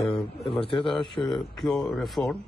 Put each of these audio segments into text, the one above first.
E vërteta është që kjo reform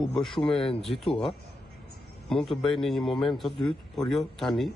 u bë shumë e nxitua, mund të bëhej në një moment të dytë, por jo tani,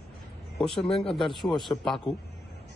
ose më e ngadalësuar së paku,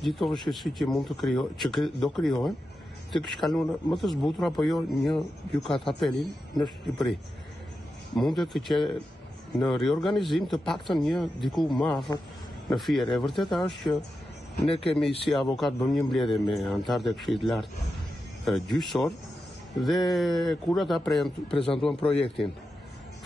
gjithë vështirësi që mund të krijo, që do krijohen, të kish kaluar më të zbutur apo jo një gjykatë apeli në Shqipëri. Mundet të qe një riorganizim të paktën një diku më afër në Fier. E vërteta është që ne kemi si avokatë bëmë një mbledhje me anëtarët e Këshillit të Lartë gjyqësor dhe kur ata prezantuan projektin.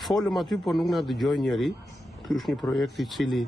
Folëm aty, por nuk na dëgjoi njeri. Ky është një projekt i cili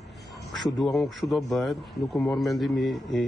kështu dua unë kështu do bëhet, nuk u mor mendimi i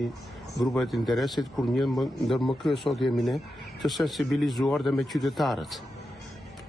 grupeve të interesit kur një ndër më kryesorët jemi ne të sensibilizuar dhe me qytetarët.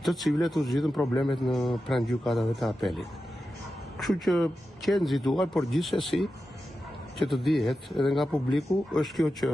të cilët u zgjidhen problemet pranë gjykatave të apelit. Kështu që qe e nxituar, por gjithsesi që të dihet edhe nga publiku është kjo që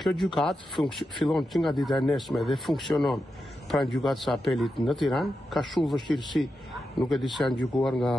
kjo gjykatë fillon që nga dita e nesërme dhe funksionon pranë gjykatës së apelit në Tiranë, ka shumë vështirësi, nuk e di sa janë gjykuar nga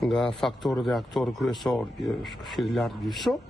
nga faktorët dhe aktorët kryesorë, është Këshilli i Lartë gjyqësor,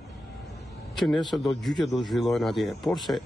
që nesër do të gjyqet do të zhvillohen atje, por se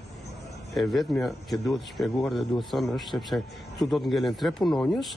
e vetmja që duhet shpjeguar dhe duhet thënë është sepse këtu do të ngelen tre punonjës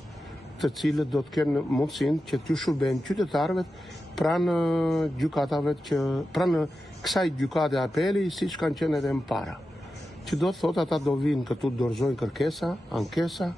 të cilët do të kenë mundësinë që t'u shërbejnë qytetarëve pranë gjykatave që pranë kësaj gjykate apeli siç kanë qenë edhe më para që do të thotë ata do vijnë këtu të dorëzojnë kërkesa, ankesa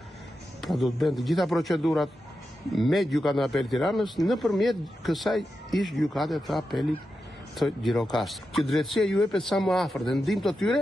pra do të bëjnë të gjitha procedurat me Gjykatën e Apelit Tiranës nëpërmjet kësaj Ish gjykate të apelit të Gjirokastrës. Që drejtësia t'u jepet sa më afër dhe në ndihmë të tyre,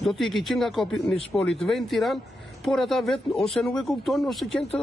do t'i ki që nga kopi një spoli të vejnë Tiranë, por ata vetë ose nuk e kuptojnë, ose qenë të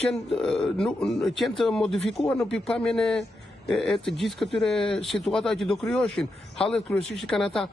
qenë qenë të modifikuar në pikëpamjen e e të gjithë këtyre situatave që do krijoheshin, hallet kryesisht i kanë ata.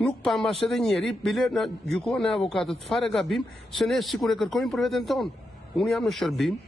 Nuk pamë as edhe njeri, bile na gjykuan ne avokatët, fare gabim, se ne sikur e kërkojmë për veten tonë. Unë jam në shërbim,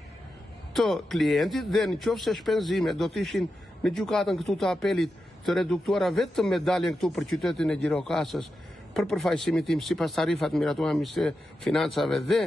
të klientit dhe në qoftë se shpenzimet do të ishin në Gjykatën këtu të Apelit të reduktuara vetëm me daljen këtu për qytetin e Gjirokastrës për përfaqësimin tim sipas tarifave të miratuara nga Ministria e Financave dhe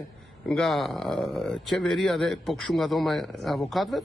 nga qeveria dhe po kështu nga dhoma e avokatëve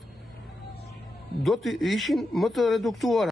do të ishin më të reduktuara.